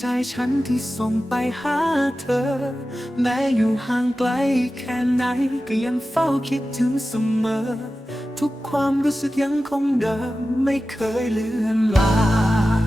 ใจฉันที่ส่งไปหาเธอ แม้อยู่ห่างไกลแค่ไหน ก็ยังเฝ้าคิดถึงเสมอ ทุกความรู้สึกยังคงเดิม ไม่เคยเลือนลาง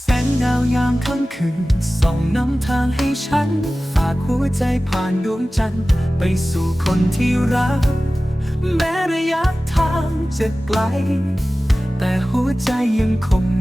แสงดาวยามค่ำคืนส่องนำทางให้ฉัน ฝากหัวใจผ่านดวงจันทร์ไปสู่คนที่รัก แม้ระยะทางจะไกล แต่หัวใจยังคง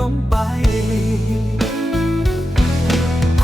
ลงไป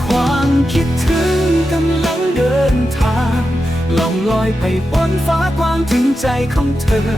ความคิดถึงกำลังเดินทาง ล่องลอยไปบนฟ้ากว้างถึงใจของเธอ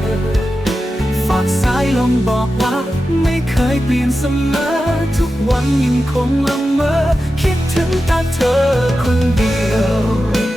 ฝากสายลมบอกว่าไม่เคยเปลี่ยนเสมอ ทุกวันยังคงละเมอ คิดถึงแต่เธอคนเดียว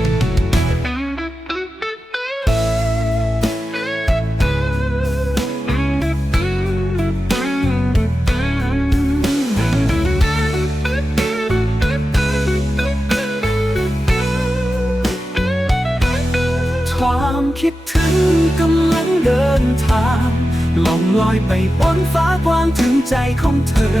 ลอยไปบนฟ้ากว้างถึงใจของเธอ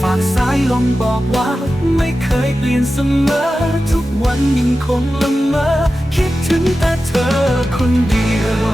ฝากสายลมบอกว่าไม่เคยเปลี่ยนเสมอ ทุกวันยังคงละเมอ คิดถึงแต่เธอคนเดียว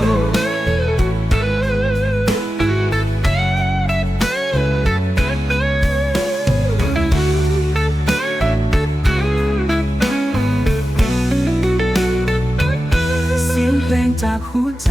เสียงเพลงจากหัวใจ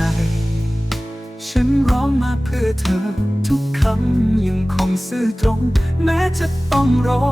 มาเพื่อเธอ ทุกคำยังคงซื่อตรง แม้จะต้องรอ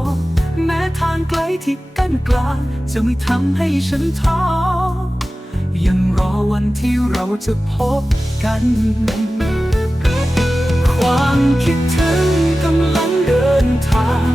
แม้ทางไกลที่กั้นกลางจะไม่ทำให้ฉันท้อยังรอวันที่เราจะพบกัน ความคิดถึงกำลังเดินทาง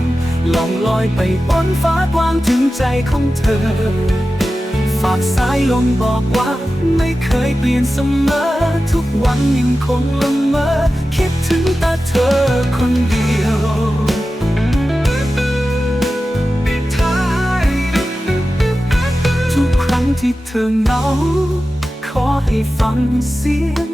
ล่องลอยไปบนฟ้ากว้างถึงใจของเธอ ฝากสายลมบอกว่าไม่เคยเปลี่ยนเสมอ ทุกวันยังคงละ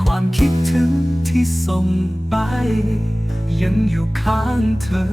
ความคิดถึงที่ส่งไป ยังอยู่ข้างเธอ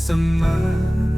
เสมอ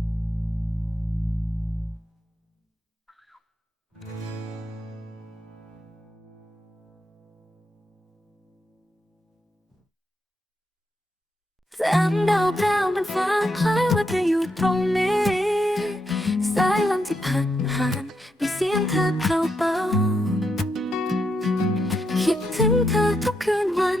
เธอทุกคืนวัน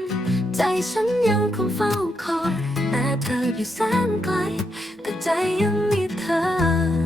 ใจฉันยังคงเฝ้าคอยแต่เธออยู่แสนไกลแต่ใจยังมีเธอ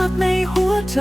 าพในหัวใจ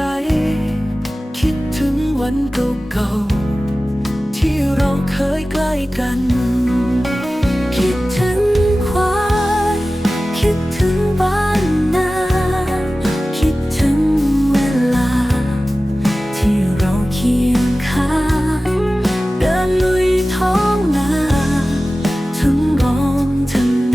คิดถึงวันเก่าๆที่เราเคยใกล้กัน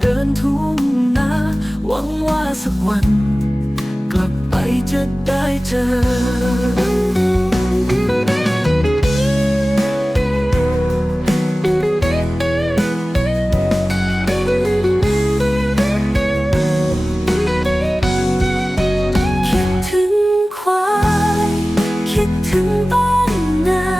เดินทุ่งนาหวังว่าสักวัน กลับไปจะได้เจอ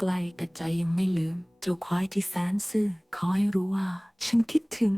ไกลแต่ใจยังไม่ลืมเจ้าควายที่แสนซื่อขอให้รู้ว่า ฉันคิดถึง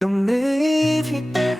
ตรงนี้ที่เดิม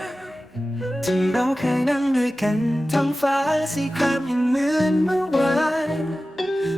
ที่เราเคยนั่งด้วยกันท้องฟ้าสีครามยังเหมือนเมื่อวาน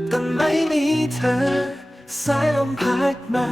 แต่ไม่มีเธอ สายลมพัดมา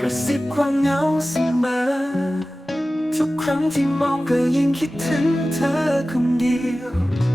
กระซิบความเหงาเสมอทุกครั้งที่มองก็ยังคิดถึงเธอคนเดียว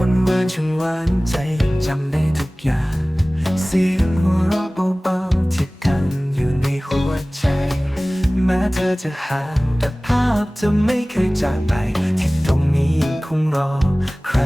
วันเวิร์นช่างหวานใจยังจำได้ทุกอย่าง เสียงหัวเราะเบาๆที่กันอยู่ในหัวใจ แม้เธอจะห่างแต่ภาพจะไม่เคยจากไป ที่ตรงนี้ยังคงรอใคร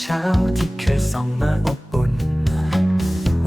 เช้าที่เคยส่องมาอบอุ่น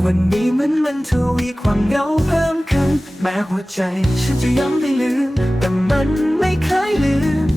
วันนี้มันมันทวีความเหงาเพิ่มขึ้น แม้หัวใจฉันจะยังไม่ลืม แต่มันไม่เคยลืม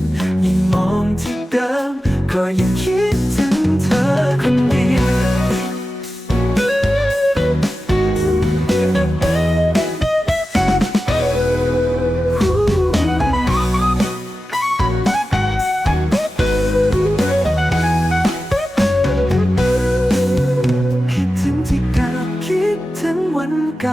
ยิ่งมองที่เดิม ก็ยังคิดถึง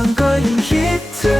างก็ยังคิดถึง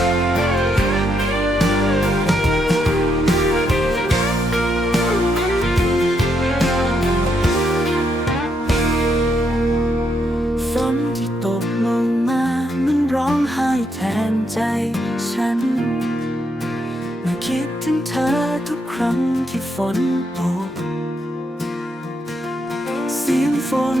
สียงฝน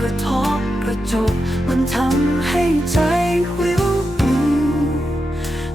กระทบกระจก มันทำให้ใจวิววิว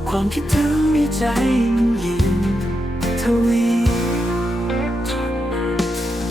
ความคิดถึงในใจมันยิ่งทวี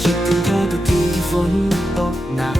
คิดถึงเธอทุกทีที่ฝนตกหนัก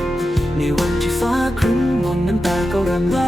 ในวันที่ฟ้าครึ้มมนน้ำตาก็รำไหล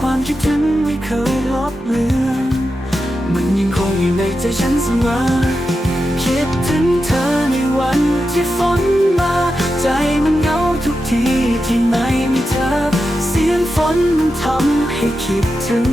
ความคิดถึงไม่เคยลบเลือนมันยังคงอยู่ในใจฉันเสมอคิดถึงเธอในวันที่ฝน ใจมันเหงาทุกทีที่ไม่มีเธอ เสียงฝนมันทำให้คิดถึง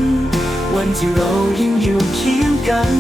วันที่เรายังอยู่เคียงกัน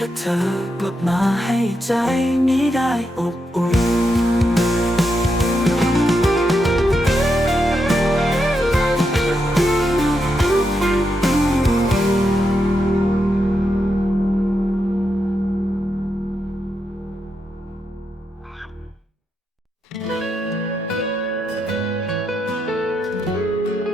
แค่เธอกลับมาให้ใจนี้ได้อบอุ่น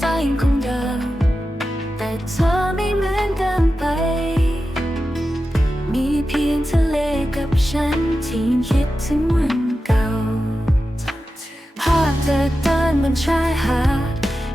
สายยังคงเดิม แต่เธอไม่เหมือนเดิมไป มีเพียงทะเลกับฉันที่ยังคิดถึงวันเก่าภาพเธอเดินบนชายหาด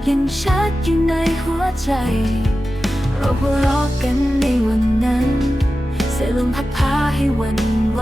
ยังชัดอยู่ในหัวใจ เราหัวเราะกันในวันนั้น เสียลมพัดพาให้วันไหว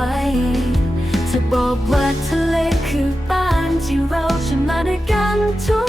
เธอบอกว่าทะเลคือบ้านที่เราจะมาด้วยกันทุก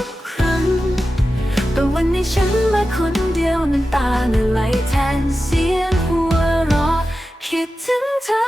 วันนี้ฉันมาคนเดียวน้ำตาลยไหลแทนเสียงหัวเราะคิดถึงเธอ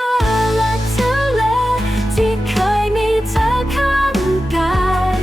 และเธอเลที่เคยมีเธอข้างกาย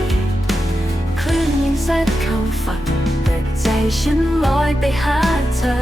คลื่นยังซัดเข้าฝั่งแต่ใจฉันลอยไปหาเธอ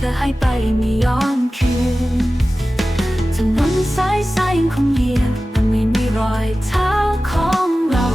เธอให้ไปไม่ยอมคืนถนนสายสายยังคงเหยียบแต่ไม่มีรอยเท้าของเรา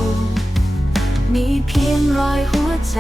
มีเพียงรอยหัวใจ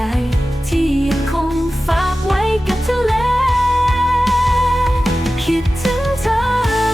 ที่ยังคงฝากไว้กับทะเล คิดถึงเธอ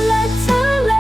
และทะเล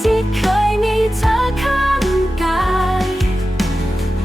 ที่เคยมีเธอข้างกาย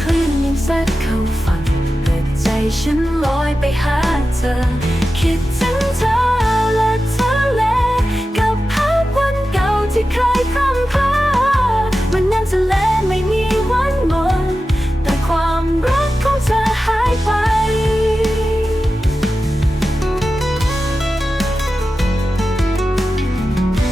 คลื่นยังซัดเข้าฝั่งแต่ใจฉันลอยไปหาเธอคิดถึง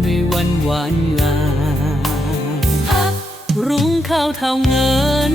ไม่วันหวานลา รุ้งข้าวเท่าเงิน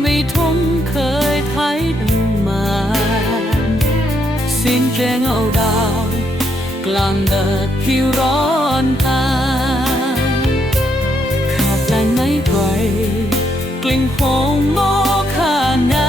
ไม่ทุ่มเคยไทยดังมาสิ้นแจงเอาดาว กลางเดิดที่ร้อนตาขาดแรงไม่ไกลกลิ่นหอมโมข้าน้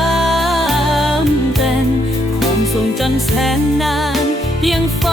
ำเต้นผมทรงจันแสนนานยังฝัง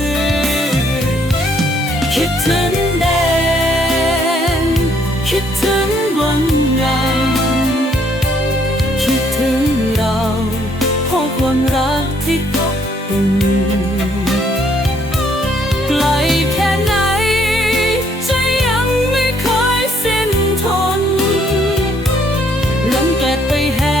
หลังแกลดไปแห่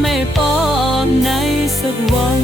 ไม่ปอนในสักวัน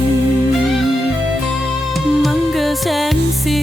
มันก็แสนสี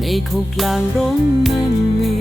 ในคุกลางร่มมันมี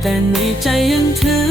แต่ในใจยังถือ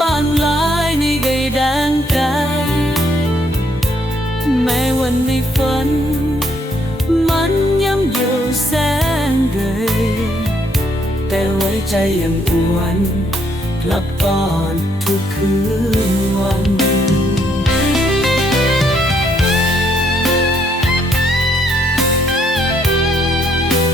บ้านลายในไกแดงกันแม้วันในฝัน มันย้ำอยู่แสนเกยแต่ไว้ใจยังอวน กลับก่อนทุกคืนวัน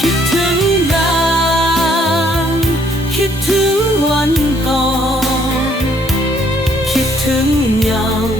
คิดถึงนางคิดถึงวันก่อนคิดถึงยาง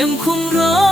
ยังคงร้อ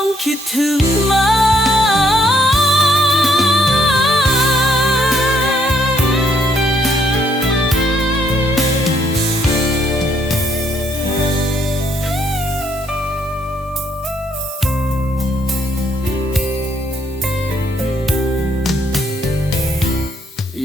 งคิดถึงมา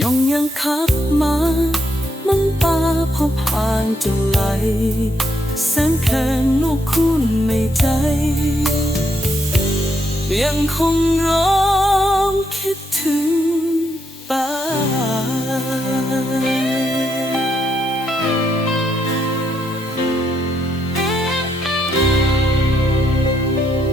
ยงยังขับบห่างจนไหล แสงแค่นกคุณในใจ ยังคงรอ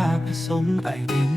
ากลิ่นยาผสมใต้ดิน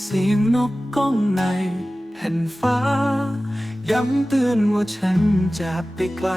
เสียงนกก้องในแผ่นฟ้า ย้ำเตือนว่าฉันจะไปไกล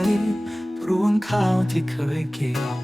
รวงข้าวที่เคยเกี่ยว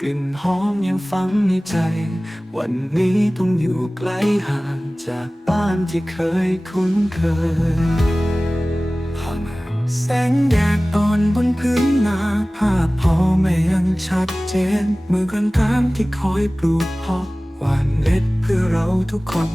กลิ่นหอมยังฝังในใจ วันนี้ต้องอยู่ไกลห่างจากบ้านที่เคยคุ้นเคยแสงแดดอ่อนบนพื้นนาภาพพอไม่ยังชัดเจน มือกันตามที่คอยปลูกพาะ หวานเม็ดเพื่อเราทุกคน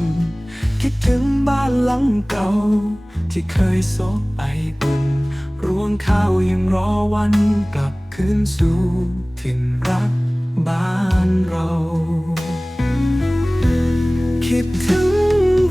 คิดถึงบ้านหลังเก่า ที่เคยโซบไออุ่นรวงข้าวยังรอวันกลับคืนสู่ถิ่นรักบ้านเรา คิดถึง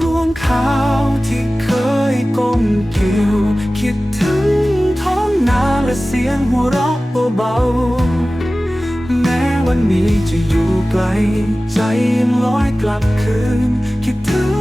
รวงข้าวที่เคยก้มเกี่ยว คิดถึงท้องนาและเสียงหัวเราะเบาๆ วันนี้จะอยู่ไกล ใจยังลอยกลับคืน คิดถึง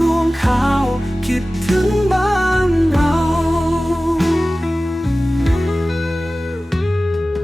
รวงข้าว คิดถึงบ้านเรา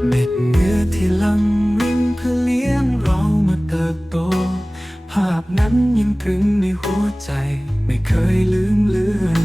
เม็ดเนื้อที่ลังรินเพื่อเลี้ยงเรามาเติบโต ภาพนั้นยังตรึงในหัวใจ ไม่เคยลืมเลือน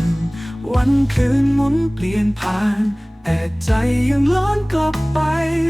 วันคืนหมุนเปลี่ยนผ่านแต่ใจยังล้อนกลับไป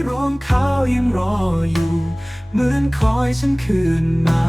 รวงข้าวยังรออยู่ อยฉันคืนมา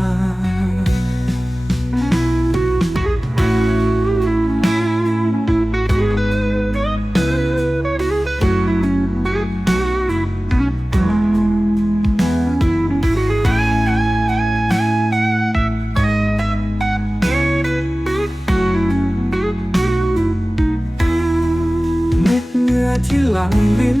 เม็ดเงื่อที่หลังลิ้น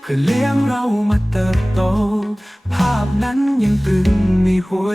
เพื่อเลี้ยงเรา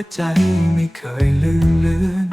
วใจไม่เคยลืมเลือน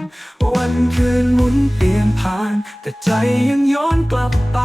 วันคืนหมุนเปลี่ยนผ่าน แต่ใจยังย้อนกลับไป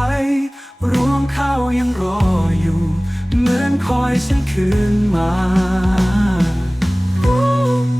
รวงข้าวยังรออยู่ เหมือนคอยฉันคืนมา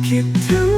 คิดถึง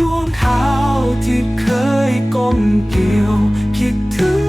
รวงข้าวที่เคยก้มเกี่ยว คิดถึง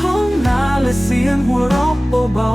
ท้องนาและเสียงหัวเราะเบา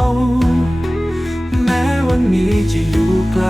ๆแม้วันนี้จะอยู่ไกล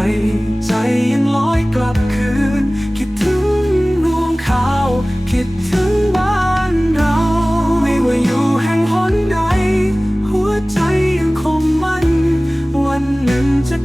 ใจยังลอยกลับ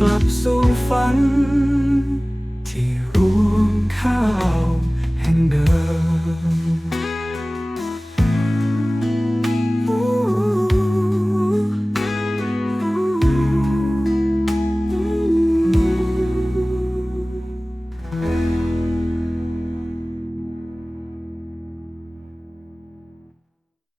กลับสู่ฝัน ที่รวมข้า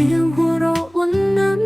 สียงหัวเราะวันนั้น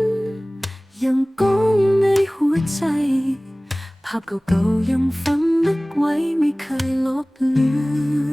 ยังก้องในหัวใจ ภาพเก่าๆยังฝังลึกไว้ไม่เคยลบเลือน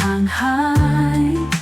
ห่างหาย